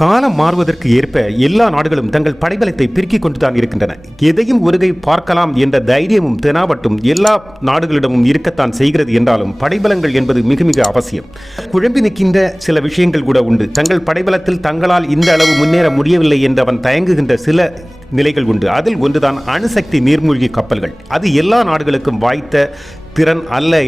காலம் மாறுவதற்கு ஏற்ப எல்லா நாடுகளும் தங்கள் படைபலத்தை பெருக்கிக் கொண்டுதான் இருக்கின்றன. எதையும் ஒருகை பார்க்கலாம் என்ற தைரியமும் தெனாவட்டும் எல்லா நாடுகளிடமும் இருக்கத்தான் செய்கிறது என்றாலும் படைபலங்கள் என்பது மிக மிக அவசியம். குழம்பி நிற்கின்ற சில விஷயங்கள் கூட உண்டு. தங்கள் படைபலத்தில் தங்களால் இந்த அளவு முன்னேற முடியவில்லை என்று அவன் தயங்குகின்ற சில நிலைகள் உண்டு. அதில் ஒன்றுதான் அணுசக்தி நீர்மூழ்கி கப்பல்கள். அது எல்லா நாடுகளுக்கும் வாய்த்த திறன் அல்ல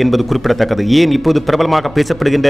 என்பது குறிப்பிடத்தக்கது. ஏன் இப்போது பிரபலமாக பேசப்படுகின்ற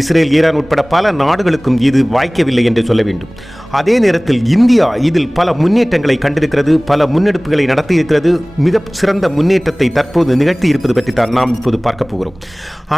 இஸ்ரேல் ஈரான் உட்பட பல நாடுகளுக்கும் இது வாய்க்கவில்லை என்று சொல்ல வேண்டும். அதே நேரத்தில் இந்தியா இதில் பல முன்னேற்றங்களை கண்டிருக்கிறது பல முன்னெடுப்புகளை நடத்தியிருக்கிறது மிக சிறந்த முன்னேற்றத்தை தற்போது நிகழ்த்தி இருப்பது பற்றி தான் நாம் இப்போது பார்க்க போகிறோம்.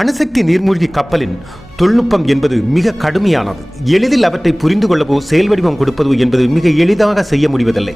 அணுசக்தி நீர்மூழ்கி கப்பலின் தொழில்நுட்பம் என்பது மிக கடுமையானது. எளிதில் அவற்றை புரிந்து கொள்ளவோ செயல் வடிவம் கொடுப்பதோ என்பது மிக எளிதாக செய்ய முடிவதில்லை.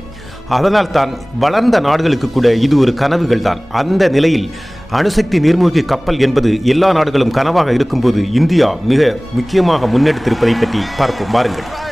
அதனால் தான் வளர்ந்த நாடுகளுக்கு கூட இது ஒரு கனவுகள் தான் அந்த நிலையில் அணுசக்தி நீர்மூழ்கி கப்பல் என்பது எல்லா நாடுகளும் கனவாக இருக்கும்போது இந்தியா மிக முக்கியமாக முன்னெடுத்திருப்பதை பற்றி பார்ப்போம். வாருங்கள்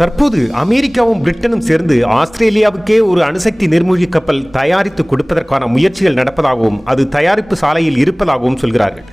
தற்போது அமெரிக்காவும் பிரிட்டனும் சேர்ந்து ஆஸ்திரேலியாவுக்கே ஒரு அணுசக்தி நீர்மூழ்கி கப்பல் தயாரித்து கொடுப்பதற்கான முயற்சிகள் நடப்பதாகவும் அது தயாரிப்பு சாலையில் இருப்பதாகவும் சொல்கிறார்கள்.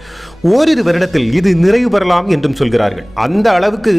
ஓரிரு வருடத்தில் இது நிறைவு பெறலாம் என்றும் சொல்கிறார்கள். அந்த அளவுக்கு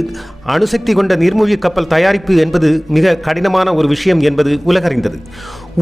அணுசக்தி கொண்ட நீர்மூழ்கி கப்பல் தயாரிப்பு என்பது மிக கடினமான ஒரு விஷயம் என்பது உலகறிந்தது.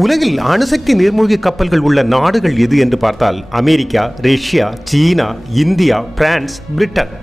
உலகில் அணுசக்தி நீர்மூழ்கி கப்பல்கள் உள்ள நாடுகள் எது என்று பார்த்தால் America Russia China India France Britain.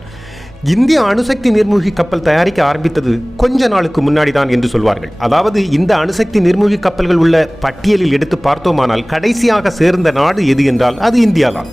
இந்திய அணுசக்தி நீர்மூழ்கி கப்பல் தயாரிக்க ஆரம்பித்தது கொஞ்ச நாளுக்கு முன்னாடி தான் என்று சொல்வார்கள். அதாவது இந்த அணுசக்தி நீர்மூழ்கி கப்பல்கள் உள்ள பட்டியலில் எடுத்து பார்த்தோமானால் கடைசியாக சேர்ந்த நாடு எது என்றால் அது இந்தியாதான்.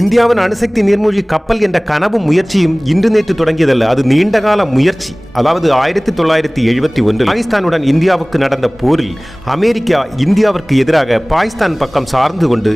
இந்தியாவின் அணுசக்தி நீர்மூழ்கி கப்பல் என்ற கனவும் முயற்சியும் இன்று நேற்று தொடங்கியதல்ல அது நீண்டகால முயற்சி. அதாவது ஆயிரத்தி தொள்ளாயிரத்தி எழுபத்தி ஒன்று பாகிஸ்தானுடன் இந்தியாவுக்கு நடந்த போரில் அமெரிக்கா இந்தியாவிற்கு எதிராக பாகிஸ்தான் பக்கம் சார்ந்து கொண்டு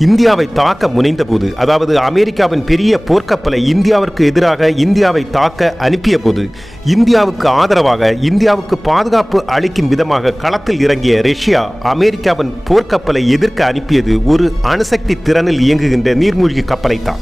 இந்தியாவை தாக்க முனைந்தபோது அதாவது அமெரிக்காவின் பெரிய போர்க்கப்பலை இந்தியாவிற்கு எதிராக இந்தியாவை தாக்க அனுப்பிய போது இந்தியாவுக்கு ஆதரவாக இந்தியாவுக்கு பாதுகாப்பு அளிக்கும் விதமாக களத்தில் இறங்கிய ரஷ்யா அமெரிக்காவின் போர்க்கப்பலை எதிர்க்க அனுப்பியது ஒரு அணுசக்தி திறனில் இயங்குகின்ற நீர்மூழ்கி கப்பலைத்தான்.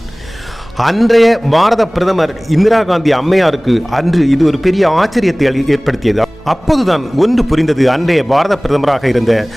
அன்றைய பாரத பிரதமர் இந்திரா காந்தி அம்மையாருக்கு அன்று இது ஒரு பெரிய ஆச்சரியத்தை அளி- ஏற்படுத்தியது. அப்போதுதான் ஒன்று புரிந்தது அன்றைய பாரத பிரதமராக இருந்த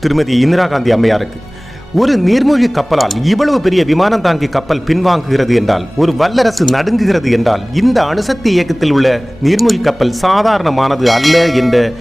திருமதி இந்திரா காந்தி அம்மையாருக்கு. ஒரு நீர்மூழ்கி கப்பலால் இவ்வளவு பெரிய விமானம் தாங்கி கப்பல் பின்வாங்குகிறது என்றால் ஒரு வல்லரசு நடுங்குகிறது என்றால் இந்த அணுசக்தி இயக்கத்தில் உள்ள நீர்மூழ்கி கப்பல் சாதாரணமானது அல்ல என்ற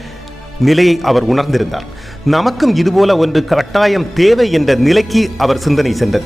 நிலையை அவர் உணர்ந்திருந்தார். நமக்கும் இதுபோல ஒன்று கட்டாயம் தேவை என்ற நிலைக்கு அவர் சிந்தனை சென்றது.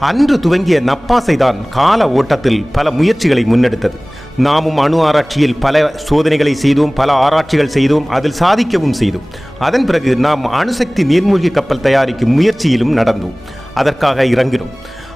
அன்று துவங்கிய நப்பாசைதான் கால ஓட்டத்தில் பல முயற்சிகளை முன்னெடுத்தது. நாமும் அணு ஆராய்ச்சியில் பல சோதனைகளை செய்தோம் பல ஆராய்ச்சிகள் செய்தோம் அதில் சாதிக்கவும் செய்தோம். அதன் பிறகு நாம் அணுசக்தி நீர்மூழ்கி கப்பல் தயாரிக்கும் முயற்சியிலும் நடந்தோம். அதற்காக இறங்கினோம்.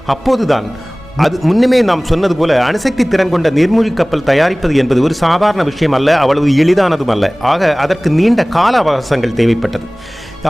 அப்போதுதான் அது முன்னமே நாம் சொன்னது போல அணுசக்தி திறன் கொண்ட நீர்மூழ்கி கப்பல் தயாரிப்பது என்பது ஒரு சாதாரண விஷயம் அல்ல அவ்வளவு எளிதானதும் அல்ல. ஆக அதற்கு நீண்ட கால அவகாசங்கள் தேவைப்பட்டது.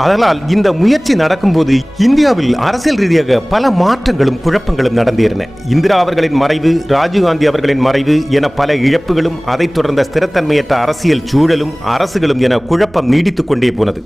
அதனால் இந்த முயற்சி நடக்கும்போது இந்தியாவில் அரசியல் ரீதியாக பல மாற்றங்களும் குழப்பங்களும் நடந்தேறின. இந்திரா அவர்களின் மறைவு ராஜீவ்காந்தி அவர்களின் மறைவு என பல இழப்புகளும் அதைத் தொடர்ந்த ஸ்திரத்தன்மையற்ற அரசியல் சூழலும் அரசுகளும் என குழப்பம் நீடித்துக் கொண்டே போனது.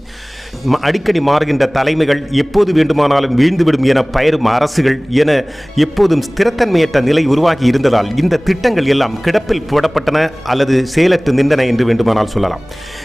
அடிக்கடி மாறுகின்ற தலைமைகள் எப்போது வேண்டுமானாலும் வீழ்ந்துவிடும் என பயிரும் அரசுகள் என எப்போதும் ஸ்திரத்தன்மையற்ற நிலை உருவாகி இருந்ததால் இந்த திட்டங்கள் எல்லாம் கிடப்பில் போடப்பட்டன அல்லது செயலற்று நின்றன என்று வேண்டுமானால் சொல்லலாம்.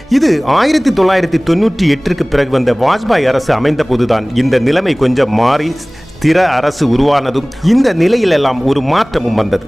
இது ஆயிரத்தி தொள்ளாயிரத்தி தொண்ணூற்றி எட்டிற்கு பிறகு வந்த வாஜ்பாய் அரசு அமைந்த போதுதான் இந்த நிலைமை கொஞ்சம் மாறி ஸ்திர அரசு உருவானதும் இந்த நிலையிலெல்லாம் ஒரு மாற்றமும் வந்தது.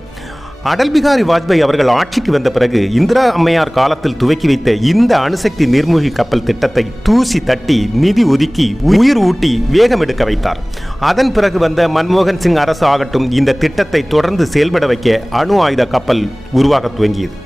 அடல் பிகாரி வாஜ்பாய் அவர்கள் ஆட்சிக்கு வந்த பிறகு இந்திரா அம்மையார் காலத்தில் துவக்கி வைத்த இந்த அணுசக்தி நீர்மூழ்கி கப்பல் திட்டத்தை தூசி தட்டி நிதி ஒதுக்கி உயிர் ஊட்டி வேகம் எடுக்க வைத்தார். அதன் பிறகு வந்த மன்மோகன் சிங் அரசு ஆகட்டும் இந்த திட்டத்தை தொடர்ந்து செயல்பட வைக்க அணு ஆயுத கப்பல் உருவாக துவங்கியது.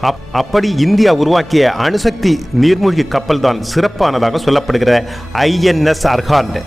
அப் அப்படி இந்தியா உருவாக்கிய அணுசக்தி நீர்மூழ்கி கப்பல் தான் சிறப்பானதாக சொல்லப்படுகிற ஐஎன்எஸ் அர்ஹாண்ட்.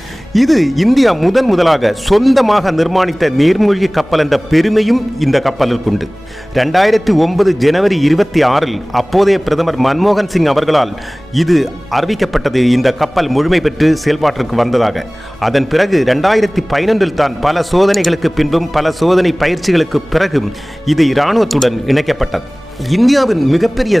இது இந்தியா முதன் முதலாக சொந்தமாக நிர்மாணித்த நீர்மூழ்கி கப்பல் என்ற பெருமையும் இந்த கப்பலுக்கு உண்டு. ரெண்டாயிரத்தி ஒன்பது ஜனவரி இருபத்தி ஆறில் அப்போதைய பிரதமர் மன்மோகன் சிங் அவர்களால் இது அறிவிக்கப்பட்டது. இந்த கப்பல் முழுமை பெற்று செயல்பாட்டிற்கு வந்ததாக. அதன் பிறகு ரெண்டாயிரத்தி பதினொன்றில் தான் பல சோதனைகளுக்கு பின்பும் பல சோதனை பயிற்சிகளுக்கு பிறகும் இது இராணுவத்துடன் இணைக்கப்பட்டது. இந்தியாவின் மிகப்பெரிய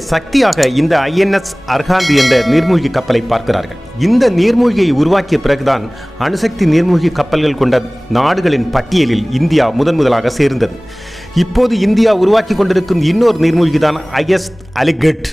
சக்தியாக இந்த ஐஎன்எஸ் அர்ஹாந்த் என்ற நீர்மூழ்கி கப்பலை பார்க்கிறார்கள். இந்த நீர்மூழ்கியை உருவாக்கிய பிறகுதான் அணுசக்தி நீர்மூழ்கி கப்பல்கள் கொண்ட நாடுகளின் பட்டியலில் இந்தியா முதன் முதலாக சேர்ந்தது. இப்போது இந்தியா உருவாக்கி கொண்டிருக்கும் இன்னொரு நீர்மூழ்கி தான் ஐஎஸ் அலிகட்.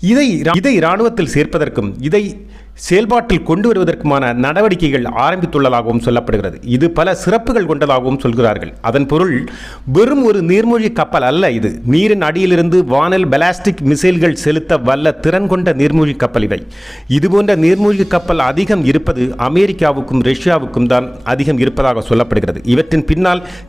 இதை இதை இராணுவத்தில் சேர்ப்பதற்கும் இதை செயல்பாட்டில் கொண்டு வருவதற்குமான நடவடிக்கைகள் ஆரம்பித்துள்ளதாகவும் சொல்லப்படுகிறது. இது பல சிறப்புகள் கொண்டதாகவும் சொல்கிறார்கள். அதன் பொருள் வெறும் ஒரு நீர்மூழ்கி கப்பல் அல்ல இது. நீரின் அடியிலிருந்து வானல் பலாஸ்டிக் மிசைல்கள் செலுத்த வல்ல திறன் கொண்ட நீர்மூழ்கி கப்பல் இவை. இதுபோன்ற நீர்மூழ்கி கப்பல் அதிகம் இருப்பது அமெரிக்காவுக்கும் ரஷ்யாவுக்கும் தான் அதிகம் இருப்பதாக சொல்லப்படுகிறது. இவற்றின் பின்னால்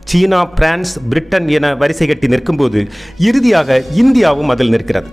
சீனா பிரான்ஸ் பிரிட்டன் என வரிசை கட்டி நிற்கும்போது இறுதியாக இந்தியாவும் அதில் நிற்கிறது.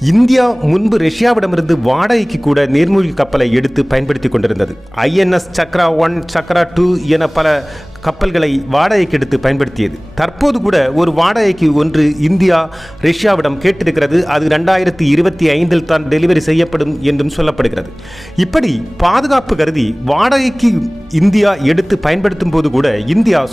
இந்தியா முன்பு ரஷ்யாவிடமிருந்து வாடகைக்கு கூட நீர்மூழ்கி கப்பலை எடுத்து பயன்படுத்தி கொண்டிருந்தது. INS Chakra one Chakra two என பல கப்பல்களை வாடகைக்கு எடுத்து பயன்படுத்தியது. தற்போது கூட ஒரு வாடகைக்கு ஒன்று இந்தியா ரஷ்யாவிடம் கேட்டிருக்கிறது. அது ரெண்டாயிரத்தி இருபத்தி ஐந்தில் தான் டெலிவரி செய்யப்படும் என்றும் சொல்லப்படுகிறது. இப்படி பாதுகாப்பு கருதி வாடகைக்கு இந்தியா எடுத்து பயன்படுத்தும் போது கூட இந்தியா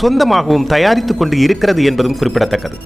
சொந்தமாகவும் தயாரித்து கொண்டு இருக்கிறது என்பதும் குறிப்பிடத்தக்கது.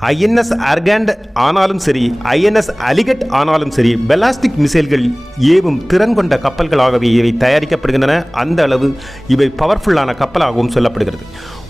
ஐஎன்எஸ் அர்காண்ட் ஆனாலும் சரி ஐஎன்எஸ் அலிகட் ஆனாலும் சரி பெலாஸ்டிக் மிசைல்கள் ஏவும் திறன் கொண்ட கப்பல்களாகவே இவை தயாரிக்கப்படுகின்றன. அந்த அளவு இவை பவர்ஃபுல்லான கப்பலாகவும் சொல்லப்படுகிறது.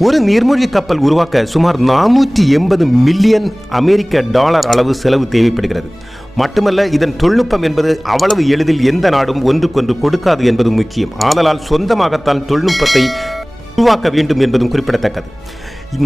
ஒரு நீர்மூழ்கி கப்பல் உருவாக்க சுமார் நானூற்றி எண்பது மில்லியன் அமெரிக்க டாலர் அளவு செலவு தேவைப்படுகிறது. மட்டுமல்ல இதன் தொழில்நுட்பம் என்பது அவ்வளவு எளிதில் எந்த நாடும் ஒன்றுக்கொன்று கொடுக்காது என்பது முக்கியம். ஆதலால் சொந்தமாகத்தான் தொழில்நுட்பத்தை உருவாக்க வேண்டும் என்பதும் குறிப்பிடத்தக்கது.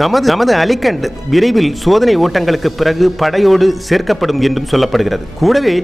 நமது நமது அலிகண்ட் விரைவில் சோதனை ஓட்டங்களுக்கு பிறகு படையோடு சேர்க்கப்படும் என்றும் சொல்லப்படுகிறது. கூடவே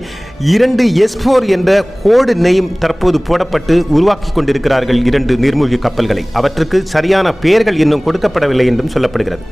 இரண்டு எஸ் போர் என்ற கோடு நெய்ம் தற்போது போடப்பட்டு உருவாக்கி கொண்டிருக்கிறார்கள் இரண்டு நீர்மூழ்கி கப்பல்களை. அவற்றுக்கு சரியான பெயர்கள் இன்னும் கொடுக்கப்படவில்லை என்றும் சொல்லப்படுகிறது.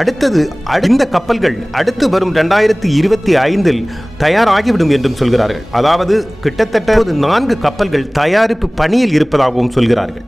அடுத்தது இந்த கப்பல்கள் அடுத்து வரும் ரெண்டாயிரத்தி இருபத்தி ஐந்தில் தயாராகிவிடும் என்றும் சொல்கிறார்கள். அதாவது கிட்டத்தட்ட நான்கு கப்பல்கள் தயாரிப்பு பணியில் இருப்பதாகவும் சொல்கிறார்கள்.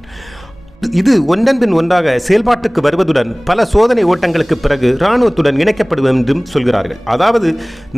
இது ஒன்றன் பின் ஒன்றாக செயல்பாட்டுக்கு வருவதுடன் பல சோதனை ஓட்டங்களுக்கு பிறகு இராணுவத்துடன் இணைக்கப்படும் என்றும் சொல்கிறார்கள். அதாவது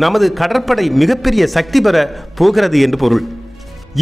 நமது கடற்படை மிகப்பெரிய சக்தி பெற போகிறது என்று பொருள்.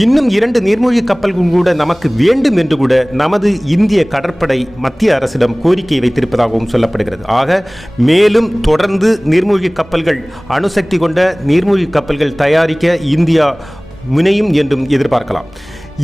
இன்னும் இரண்டு நீர்மூழ்கி கப்பல்கள் கூட நமக்கு வேண்டும் என்று கூட நமது இந்திய கடற்படை மத்திய அரசிடம் கோரிக்கை வைத்திருப்பதாகவும் சொல்லப்படுகிறது. ஆக மேலும் தொடர்ந்து நீர்மூழ்கி கப்பல்கள் அணுசக்தி கொண்ட நீர்மூழ்கி கப்பல்கள் தயாரிக்க இந்தியா முனையும் என்றும் எதிர்பார்க்கலாம்.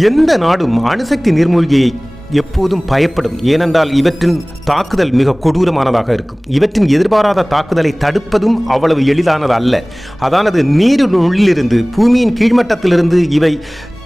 எந்த நாடும் அணுசக்தி நீர்மூழ்கியை எப்போதும் பயப்படும். ஏனென்றால் இவற்றின் தாக்குதல் மிக கொடூரமானதாக இருக்கும். இவற்றின் எதிர்பாராத தாக்குதலை தடுப்பதும் அவ்வளவு எளிதானது அல்ல. அதானது நீரின் உள்ளிருந்து பூமியின் கீழ்மட்டத்திலிருந்து இவை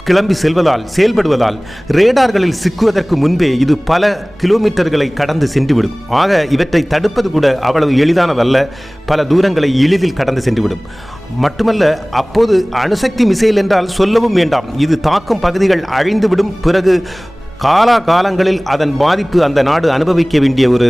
கிளம்பி செல்வதால் செயல்படுவதால் ரேடார்களில் சிக்குவதற்கு முன்பே இது பல கிலோமீட்டர்களை கடந்து சென்றுவிடும். ஆக இவற்றை தடுப்பது கூட அவ்வளவு எளிதானதல்ல. பல தூரங்களை எளிதில் கடந்து சென்றுவிடும். மட்டுமல்ல அப்போது அணுசக்தி மிசைல் என்றால் சொல்லவும் வேண்டாம். இது தாக்கும் பகுதிகள் அழிந்துவிடும். பிறகு காலா காலங்களில் அதன் பாதிப்பு அந்த நாடு அனுபவிக்க வேண்டிய ஒரு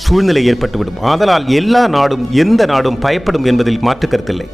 சூழ்நிலை ஏற்பட்டுவிடும். ஆதலால் எல்லா நாடும் எந்த நாடும் பயப்படும் என்பதில் மாற்று கருத்தில்லை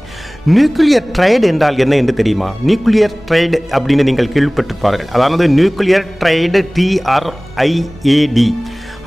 நியூக்ளியர் ட்ரைடு என்றால் என்ன என்று தெரியுமா? நியூக்ளியர் ட்ரைடு அப்படின்னு நீங்கள் கேள்விப்பட்டிருப்பார்கள். அதாவது நியூக்ளியர் ட்ரைடு டிஆர்ஐஏடி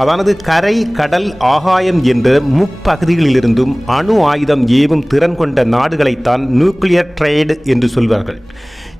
அதானது கரை கடல் ஆகாயம் என்ற முப்பகுதிகளிலிருந்தும் அணு ஆயுதம் ஏவும் திறன் கொண்ட நாடுகளைத்தான் நியூக்ளியர் ட்ரைடு என்று சொல்வார்கள்.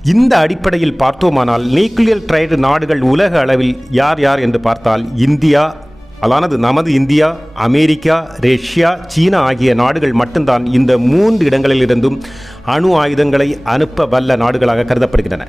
இந்த அடிப்படையில் பார்த்தோமானால் நியூக்ளியர் ட்ரைடு நாடுகள் உலக அளவில் யார் யார் என்று பார்த்தால் இந்தியா அதானது நமது இந்தியா அமெரிக்கா ரஷ்யா சீனா ஆகிய நாடுகள் மட்டும்தான் இந்த மூன்று இடங்களிலிருந்தும் அணு ஆயுதங்களை அனுப்ப வல்ல நாடுகளாக கருதப்படுகின்றன.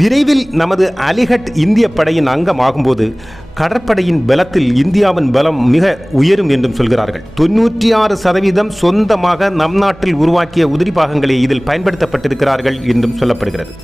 விரைவில் நமது அலிகட் இந்திய படையின் அங்கமாகும்போது கடற்படையின் பலத்தில் இந்தியாவின் பலம் மிக உயரும் என்றும் சொல்கிறார்கள். தொண்ணூற்றி ஆறு சதவீதம் சொந்தமாக நம் நாட்டில் உருவாக்கிய உதிரி பாகங்களே இதில் பயன்படுத்தப்பட்டிருக்கிறார்கள் என்றும் சொல்லப்படுகிறது.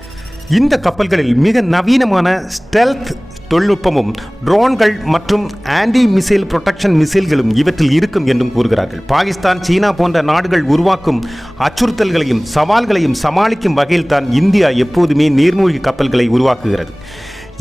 இந்த கப்பல்களில் மிக நவீனமான ஸ்டெல்த் தொழில்நுட்பமும் ட்ரோன்கள் மற்றும் ஆன்டி மிசைல் புரொடெக்ஷன் மிசைல்களும் இவற்றில் இருக்கும் என்றும் கூறுகிறார்கள். பாகிஸ்தான் சீனா போன்ற நாடுகள் உருவாக்கும் அச்சுறுத்தல்களையும் சவால்களையும் சமாளிக்கும் வகையில் தான் இந்தியா எப்போதுமே நீர்மூழ்கி கப்பல்களை உருவாக்குகிறது.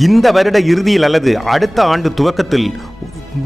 இந்த வருட இறுதியில் அல்லது அடுத்த ஆண்டு துவக்கத்தில்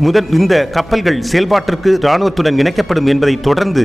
முதன் இந்த கப்பல்கள் செயல்பாட்டிற்கு இராணுவத்துடன் இணைக்கப்படும் என்பதை தொடர்ந்து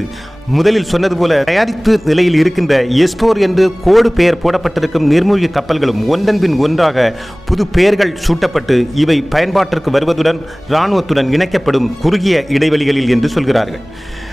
முதலில் சொன்னது போல தயாரிப்பு நிலையில் இருக்கின்ற எஸ்போர் என்று கோடு பெயர் போடப்பட்டிருக்கும் நீர்மூழ்கி கப்பல்களும் ஒன்றன்பின் ஒன்றாக புது பெயர்கள் சூட்டப்பட்டு இவை பயன்பாட்டிற்கு வருவதுடன் இராணுவத்துடன் இணைக்கப்படும் குறுகிய இடைவெளிகளில் என்று சொல்கிறார்கள்.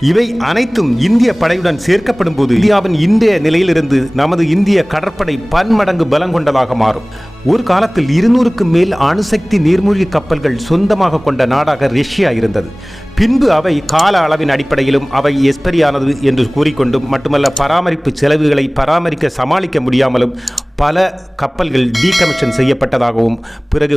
இவை அனைத்தும் இந்திய படையுடன் சேர்க்கப்படும் போது இந்தியாவின் இன்றைய நிலையிலிருந்து நமது இந்திய கடற்படை பன்மடங்கு பலம் கொண்டதாக மாறும். ஒரு காலத்தில் இருநூறுக்கு மேல் அணுசக்தி நீர்மூழ்கி கப்பல்கள் சொந்தமாக கொண்ட நாடாக ரஷ்யா இருந்தது. பின்பு அவை கால அளவின் அடிப்படையிலும் அவை எஸ்பரியானது என்று கூறிக்கொண்டும் மட்டுமல்ல பராமரிப்பு செலவுகளை பராமரிக்க சமாளிக்க முடியாமலும் பல கப்பல்கள் டீகமிஷன் செய்யப்பட்டதாகவும் பிறகு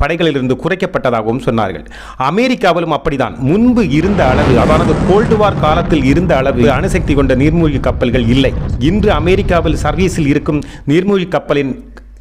படைகளிலிருந்து குறைக்கப்பட்டதாகவும் சொன்னார்கள். அமெரிக்காவிலும் அப்படிதான் முன்பு இருந்த அளவு அதாவது கோல்டு வார் காலத்தில் இருந்த அளவு அணுசக்தி கொண்ட நீர்மூழ்கி கப்பல்கள் இல்லை. இன்று அமெரிக்காவில் சர்வீஸில் இருக்கும் நீர்மூழ்கி கப்பலின்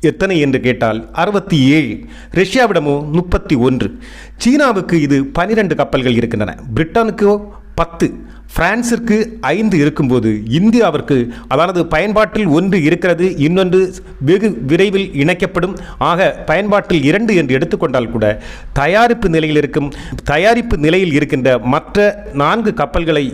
எத்தனை என்று கேட்டால் அறுபத்தி ஏழு ரஷ்யாவிடமோ முப்பத்தி ஒன்று சீனாவுக்கு இது பனிரெண்டு கப்பல்கள் இருக்கின்றன. பிரிட்டனுக்கோ பத்து. பிரான்சிற்கு ஐந்து இருக்கும்போது இந்தியாவிற்கு அதாவது பயன்பாட்டில் ஒன்று இருக்கிறது இன்னொன்று வெகு விரைவில் இணைக்கப்படும். ஆக பயன்பாட்டில் இரண்டு என்று எடுத்துக்கொண்டால் கூட தயாரிப்பு நிலையில் இருக்கும் தயாரிப்பு நிலையில் இருக்கின்ற மற்ற நான்கு கப்பல்களை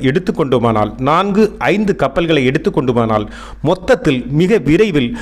எடுத்துக்கொண்டுமானால் நான்கு ஐந்து கப்பல்களை எடுத்துக்கொண்டுமானால் மொத்தத்தில் மிக விரைவில்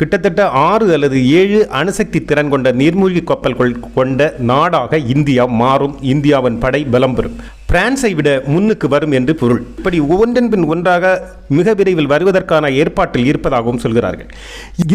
கிட்டத்தட்ட ஆறு அல்லது ஏழு அணுசக்தி திறன் கொண்ட நீர்மூழ்கி கப்பல்கள் கொண்ட நாடாக இந்தியா மாறும். இந்தியாவின் படை பலம் பெறும். பிரான்ஸை விட முன்னுக்கு வரும் என்று பொருள். இப்படி ஒவ்வொன்றன் பின் ஒன்றாக மிக விரைவில் வருவதற்கான ஏற்பாட்டில் இருப்பதாகவும் சொல்கிறார்கள்.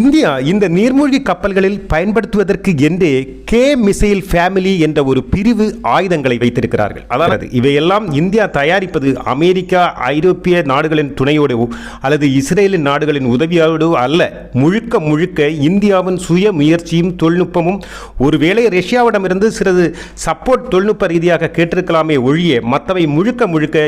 இந்தியா இந்த நீர்மூழ்கி கப்பல்களில் பயன்படுத்துவதற்கு என்றே கே மிசைல் ஃபேமிலி என்ற ஒரு பிரிவு ஆயுதங்களை வைத்திருக்கிறார்கள். அதாவது இவையெல்லாம் இந்தியா தயாரிப்பது அமெரிக்கா ஐரோப்பிய நாடுகளின் துணையோடோ அல்லது இஸ்ரேலின் நாடுகளின் உதவியோடோ அல்ல. முழுக்க முழுக்க இந்தியாவின் சுய முயற்சியும் தொழில்நுட்பமும் ஒருவேளை ரஷ்யாவிடமிருந்து சிறிது சப்போர்ட் தொழில்நுட்ப ரீதியாக கேட்டிருக்கலாமே ஒழிய மற்றவை முழுக்க முழுக்க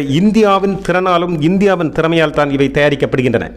இந்தியாவின் திறனாலும் இந்தியாவின் திறமையால் தான் இவை தயாரிக்கப்படுகின்றன.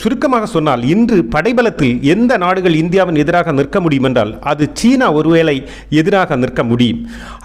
சுருக்கமாக சொன்னால் இன்று படைபலத்தில் எந்த நாடுகள் இந்தியாவின் எதிராக நிற்க முடியும் என்றால் அது சீனா ஒருவேளை எதிராக நிற்க முடியும்.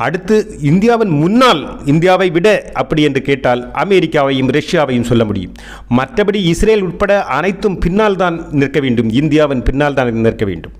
அடுத்து இந்தியாவின் முன்னால் இந்தியாவை விட அப்படி என்று கேட்டால் அமெரிக்காவையும் ரஷ்யாவையும் சொல்ல முடியும். மற்றபடி இஸ்ரேல் உட்பட அனைத்தும் பின்னால் தான் நிற்க வேண்டும். இந்தியாவின் பின்னால் தான் நிற்க வேண்டும்.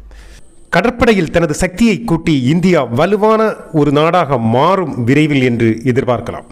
கடற்படையில் தனது சக்தியை கூட்டி இந்தியா வலுவான ஒரு நாடாக மாறும் விரைவில் என்று எதிர்பார்க்கலாம்.